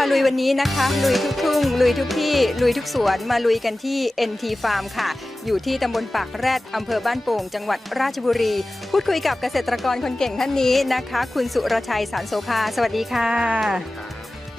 าลุยวันนี้นะคะ ลุยทุกทุ่ง ลุยทุกที่ ลุยทุกสวน มาลุยกันที่ NT Farm ค่ะ อยู่ที่ตำบลปากแรดอำเภอบ้านโป่ง จังหวัดราชบุรี พูดคุยกับเกษตรกรคนเก่งท่านนี้นะคะ คุณสุรชัยสารโสภา สวัสดีค่ะ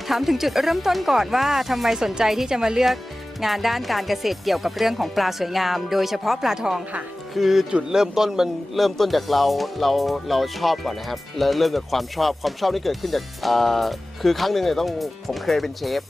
ถามถึงจุดเริ่มต้นก่อนว่าทำไมสนใจที่จะมาเลือกงานด้านการเกษตรเกี่ยวกับเรื่องของปลาสวยงาม โดยเฉพาะปลาทองค่ะ คือจุดเริ่มต้นมันเริ่มต้นจากเราเราเราชอบก่อนนะครับแล้วเริ่มจากความชอบความชอบที่เกิดขึ้นจากอ่าคือครั้งหนึ่งเนี่ยต้องผมเคยเป็นเชฟ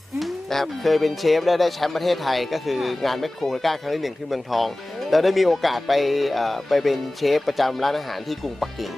นะครับเคยเป็นเชฟได้ได้แชมป์ประเทศไทย ก็คืองานแมคโครก้าครั้งที่หนึ่งที่เมืองทอง แล้วได้มีโอกาสไปเอ่อไปเป็นเชฟประจำร้านอาหารที่กรุงปักกิ่ง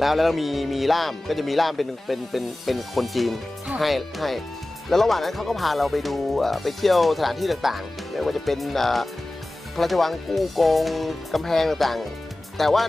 แล้วแล้วมีมีล่ามก็จะมีล่ามเป็นเป็นเป็นเป็นคนจีนค่ะ ให้ให้ แล้วระหว่างนั้นเขาก็พาเราไปดูเอ่อไปเที่ยวสถานที่ต่างๆไม่ว่าจะเป็นเอ่อ พระราชวังกู้กงกำแพงต่างๆ แต่ว่า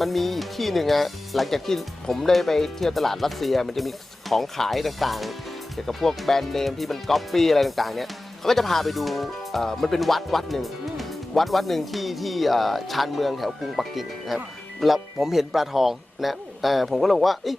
มันมีอีกที่หนึ่งอะหลังจากที่ผมได้ไปเที่ยวตลาดรัสเซีย มันจะมีของขายต่างๆ เกี่ยวกับพวกแบรนด์เนมที่มันก๊อปปี้อะไรต่างๆเนี่ยเขาก็จะพาไปดูเอ่อมันเป็นวัดวัดหนึ่งวัดวัดหนึ่งที่ที่เอ่อชานเมืองแถวกรุงปักกิ่งนะครับแล้วผมเห็นปลาทองนะเอ่อผมก็เลยบอกว่าเอ๊ะ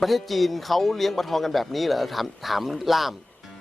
ประเทศจีนเขาเลี้ยงปลาทองกันแบบนี้เหรอถามถามล่าม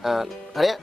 เอ่อทีเนี้ย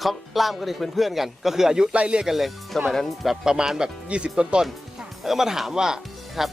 เขาล่ามก็เลยเป็นเพื่อนกัน ก็คืออายุไล่เรียกกันเลย สมัยนั้นแบบประมาณแบบ 20 ต้นค่ะๆแล้วก็มาถามว่าครับ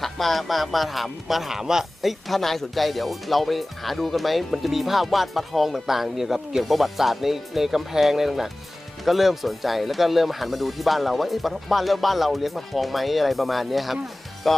ถามามามาถามมาถามว่าเอ้ยถ้านายสนใจเดี๋ยวเราไปหาดูกันไหมมันจะมีภาพวาดปลาทองต่างๆเกี่ยวกับเกี่ยวกับประวัติศาสตร์ในในกำแพงในต่างๆ ก็เริ่มสนใจแล้วก็เริ่มหันมาดูที่บ้านเราว่าเอ๊ะปลาทองบ้านแล้วบ้านเราเลี้ยงปลาทองไหมอะไรประมาณเนี้ยครับ ก็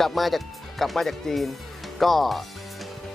กลับมาจากกลับมาจากจีน ก็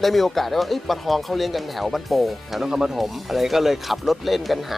ได้มีโอกาสได้ว่าเอ๊ะปลาทองเขาเลี้ยงกันแถวบ้านโป่งแถวนครปฐมอะไรก็เลยขับรถเล่นกันหา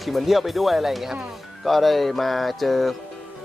ขี่มันเที่ยวไปด้วยอะไรอย่างเงี้ยครับก็ได้มาเจอ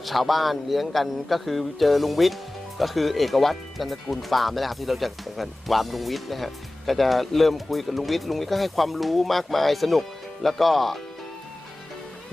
ชาวบ้านเลี้ยงกันก็คือเจอลุงวิทย์ก็คือเอกวัตรนันทกุลฟาร์มนี่แหละครับที่เราจะกันฟาร์มลุงวิทย์นะฮะก็จะเริ่มคุยกับลุงวิทย์ลุงวิทย์ก็ให้ความรู้มากมายสนุก แล้วก็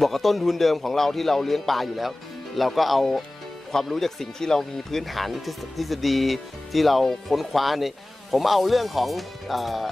บอกกับต้นทุนเดิมของเราที่เราเลี้ยงปลาอยู่แล้ว เราก็เอาความรู้จากสิ่งที่เรามีพื้นฐานทฤษทฤษฎีที่เราค้นคว้าใน ผมเอาเรื่องของเออ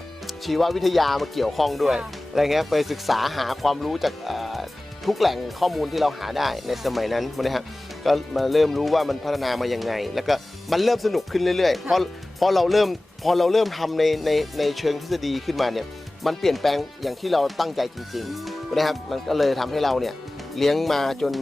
ชีววิทยามาเกี่ยวข้องด้วยอะไรเงี้ยไปศึกษาหาความรู้จากเอ่อทุกแหล่งข้อมูลที่เราหาได้ในสมัยนั้นนะฮะก็มาเริ่มรู้ว่ามันพัฒนามายังไง แล้วก็มันเริ่มสนุกขึ้นเรื่อยๆเพราะเพราะเราเริ่มพอเราเริ่มทำในในในเชิงทฤษฎีขึ้นมาเนี่ยมันเปลี่ยนแปลงอย่างที่เราตั้งใจจริงๆนะครับมันก็เลยทำให้เราเนี่ยเลี้ยงมาจน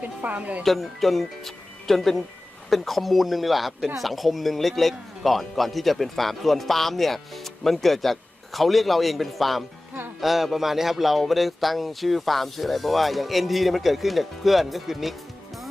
เป็นฟาร์มเลย จนจนจนเป็น เป็นคอมมูนหนึ่งดีกว่าครับเป็นค่ะสังคมหนึ่งเล็ก ๆ ก่อนก่อนที่จะเป็นฟาร์มส่วนฟาร์มเนี่ยมันเกิดจากเขาเรียกเราเองเป็นฟาร์มค่ะ เออประมาณนี้ครับเราไม่ได้ตั้งชื่อฟาร์มชื่ออะไรเพราะว่าอย่าง NT เนี่ยมันเกิดขึ้นจากเพื่อนก็คือนิก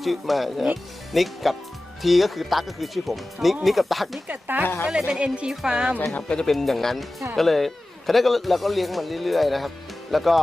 ชื่อมาใช่ไหมครับนิกกับทีก็คือตั๊กก็คือชื่อผมนิกนิกกับตั๊ก นิกกับตั๊กใช่ครับก็เลยเป็น NT Farm ใช่ครับก็จะเป็นอย่างนั้นค่ะ ก็เลยคณะก็เราก็เลี้ยงมันเรื่อยๆนะครับ แล้วก็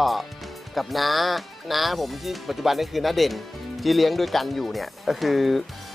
กับน้าน้าผมที่ปัจจุบันนี่คือน้าเด่นที่เลี้ยงด้วยกันอยู่เนี่ยก็คือเอ่อ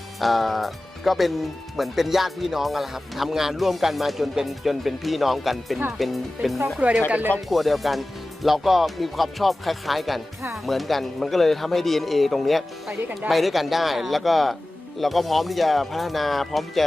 ก็เป็นเหมือนเป็นญาติพี่น้องกันแหละครับทำงานร่วมกันมาจนเป็นจนเป็นพี่น้องกันเป็นค่ะเป็นเป็นครอบครัวเดียวกันเลยครอบครัวเดียวกัน เราก็มีความชอบคล้าย ๆกัน ค่ะเหมือนกัน มันก็เลยทำให้ DNA ตรงเนี้ยไปด้วยกันได้ ไปด้วยกันได้ ค่ะ แล้วก็เราก็พร้อมที่จะพัฒนา พร้อมที่จะ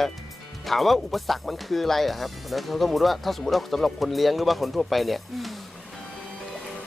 ถามว่าอุปสรรคมันคืออะไรอะครับถ้าสมมติว่าถ้าสมมติว่าสำหรับคนเลี้ยงหรือว่าคนทั่วไปเนี่ย อืม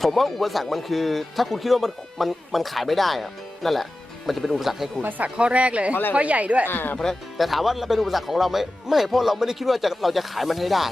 ผมว่าอุปสรรคมันคือ ถ้าคุณคิดว่ามันมันมันขายไม่ได้อะนั่นแหละ มันจะเป็นอุปสรรคให้คุณ มาสักข้อแรกเลยข้อแรกเลยข้อใหญ่ด้วย อ่าเพราะฉะนั้นแต่ถามว่าเราเป็นอุปสรรคของเราไหมไม่เพราะเราไม่ได้คิดว่าจะเราจะขายมันให้ได้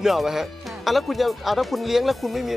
เนกอะไหมฮะค่ะ อะแล้วคุณจะเอาถ้าคุณเลี้ยงแล้วคุณไม่มี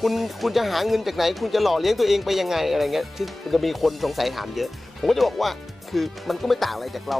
คุณคุณจะหาเงินจากไหน คุณจะหล่อเลี้ยงตัวเองไปยังไงอะไรเงี้ยที่จะมีคนสงสัยถามเยอะ ผมก็จะบอกว่าคือมันก็ไม่ต่างอะไรจากเรา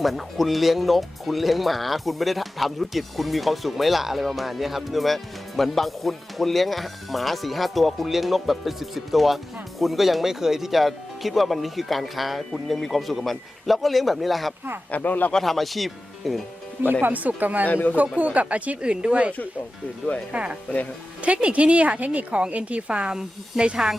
เหมือนคุณเลี้ยงนก คุณเลี้ยงหมา คุณไม่ได้ทำธุรกิจ คุณมีความสุขไหมล่ะอะไรประมาณเนี้ยครับรู้ไหมเหมือนบางคุณคุณเลี้ยงหมาสี่ห้าตัว คุณเลี้ยงนกแบบเป็นสิบสิบตัวค่ะคุณก็ยังไม่เคยที่จะคิดว่ามันนี่คือการค้า คุณยังมีความสุขกับมัน เราก็เลี้ยงแบบนี้แหละครับค่ะอะแล้วเราก็ทำอาชีพอื่นมีความสุขกับมันเออมีความสุควขบกับมันคู่กับอาชีพอื่นด้วยเพื่อช่วยอื่นด้วยค่ะประเด็นครับเทคนิคที่นี่ค่ะ เทคนิคของ NT Farm ในทาง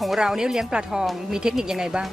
ของเราเนี่ยเลี้ยงปลาทองมีเทคนิคยังไงบ้าง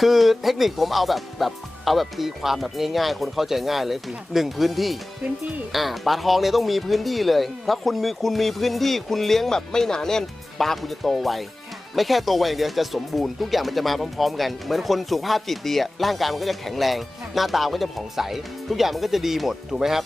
คือเทคนิคผมเอาแบบแบบเอาแบบตีความแบบง่ายๆ คนเข้าใจง่ายเลยคือค่ะ หนึ่งพื้นที่พื้นที่ อ่าปลาทองเนี่ยต้องมีพื้นที่เลย อืม ถ้าคุณมีคุณมีพื้นที่คุณเลี้ยงแบบไม่หนาแน่นปลาคุณจะโตไว ค่ะ ไม่แค่โตไวอย่างเดียวจะสมบูรณ์ทุกอย่างมันจะมาพร้อมๆ กัน เหมือนคนสุขภาพจิตดีอะร่างกายมันก็จะแข็งแรง ค่ะ หน้าตามันก็จะผ่องใส ทุกอย่างมันก็จะดีหมดถูกไหมครับ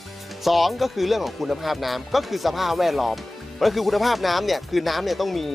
สองก็คือเรื่องของคุณภาพน้ำก็คือสภาพแวดล้อมก็คือคุณภาพน้ำเนี่ยคือน้ำเนี่ยต้องมี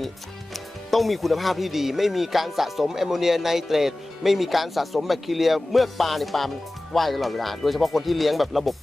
ต้องมีคุณภาพที่ดี ไม่มีการสะสมแอมโมเนียไนเตรตไม่มีการสะสมแบคทีเรีย เมื่อปลาในยปลามันว่ายตลอดเวลา โดยเฉพาะคนที่เลี้ยงแบบระบบ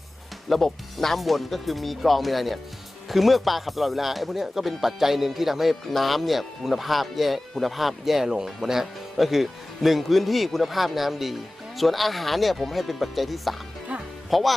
ระบบน้ำวนก็คือมีกรองมีอะไรเนี่ยคือเมือกปลาขับตลอดเวลาไอ้พวกเนี้ยก็เป็นปัจจัยหนึ่งที่ทำให้น้ำเนี่ยคุณภาพแย่คุณภาพแย่ลงนะฮะก็คือหนึ่งพื้นที่คุณภาพน้ำดี ส่วนอาหารเนี่ยผมให้เป็นปัจจัยที่สามค่ะเพราะว่า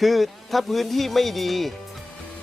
คือถ้าพื้นที่ไม่ดี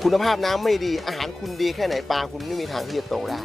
คุณภาพน้ำไม่ดี อาหารคุณดีแค่ไหนปลาคุณไม่มีทางที่จะโตได้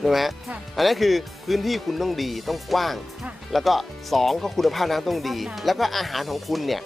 ใช่ไหมฮะค่ะ อันนั้นคือพื้นที่คุณต้องดีต้องกว้าง ค่ะ แล้วก็สองก็คุณภาพน้ำต้องดีคุณภาพน้ำแล้วก็อาหารของคุณเนี่ย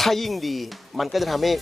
ถ้ายิ่งดีมันก็จะทำให้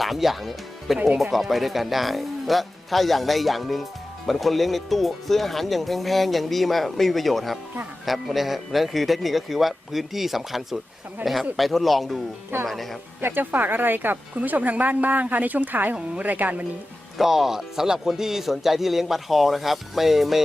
สามอย่างเนี่ยเป็นองค์ประกอบไปด้วยกันได้และถ้าอย่างใดอย่างหนึ่งเหมือนคนเลี้ยงในตู้ซื้ออาหารอย่างแพงๆอย่างดีมาไม่มีประโยชน์ครับค่ะครับเพราะนะฮะเพราะฉะนั้นคือเทคนิคก็คือว่าพื้นที่สำคัญสุดสำคัญนะครับที่สุด ไปทดลองดูปค่ะระมาณนี้ครับ อยากจะฝากอะไรกับคุณผู้ชมทางบ้านบ้างคะในช่วงท้ายของรายการวันนี้ ก็สำหรับคนที่สนใจที่เลี้ยงปลาทองนะครับ ไม่ไม่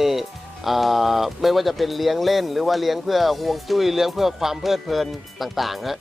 อ่าไม่ว่าจะเป็นเลี้ยงเล่น หรือว่าเลี้ยงเพื่อห่วงจุ้ยเลี้ยงเพื่อความเพลิดเพลินต่างๆฮะ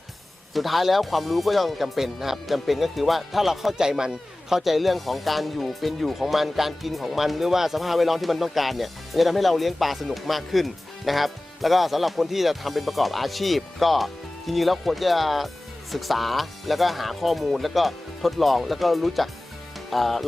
สุดท้ายแล้วความรู้ก็ยังจำเป็นนะครับจำเป็นก็คือว่าถ้าเราเข้าใจมันเข้าใจเรื่องของการอยู่เป็นอยู่ของมันการกินของมัน หรือว่าสภาพแวดล้อมที่มันต้องการเนี่ยมันจะทำให้เราเลี้ยงปลาสนุกมากขึ้นนะครับ แล้วก็สำหรับคนที่จะทำเป็นประกอบอาชีพ ก็จริงๆแล้วควรจะศึกษาแล้วก็หาข้อมูลแล้วก็ทดลองแล้วก็รู้จัก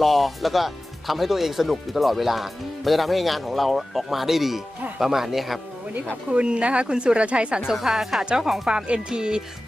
รอแล้วก็ทำให้ตัวเองสนุกอยู่ตลอดเวลา มันจะทำให้งานของเราออกมาได้ดีค่ะประมาณนี้ครับ วันนี้ขอบคุณนะคะคุณสุรชัยสันโสภาค่ะ เจ้าของฟาร์ม NT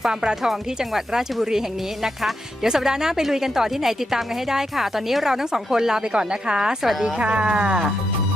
ฟาร์มปลาทองที่จังหวัดราชบุรีแห่งนี้นะคะ เดี๋ยวสัปดาห์หน้าไปลุยกันต่อที่ไหนติดตามกันให้ได้ค่ะ ตอนนี้เราทั้งสองคนลาไปก่อนนะคะ สวัสดีค่ะ